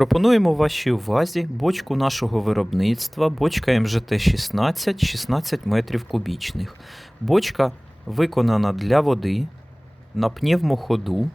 Пропонуємо вашій увазі бочку нашого виробництва, бочка МЖТ-16, 16 метрів кубічних. Бочка виконана для води на пневмоходу.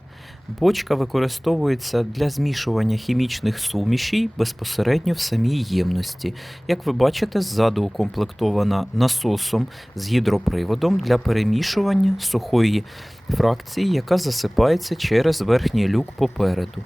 Бочка використовується для змішування хімічних сумішей безпосередньо в самій ємності. Як ви бачите, ззаду укомплектована насосом з гідроприводом для перемішування сухої фракції, яка засипається через верхній люк попереду.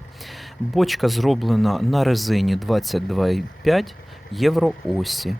Бочка зроблена на резині 22,5 євроосі.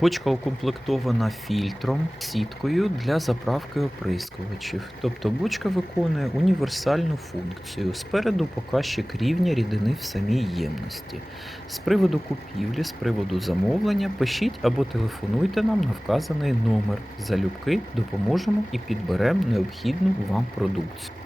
Бочка укомплектована фільтром, сіткою для заправки оприскувачів. Тобто бочка виконує універсальну функцію. Спереду показчик рівня рідини в самій ємності. З приводу купівлі, з приводу замовлення, пишіть або телефонуйте нам на вказаний номер. Залюбки допоможемо і підберемо необхідну вам продукцію.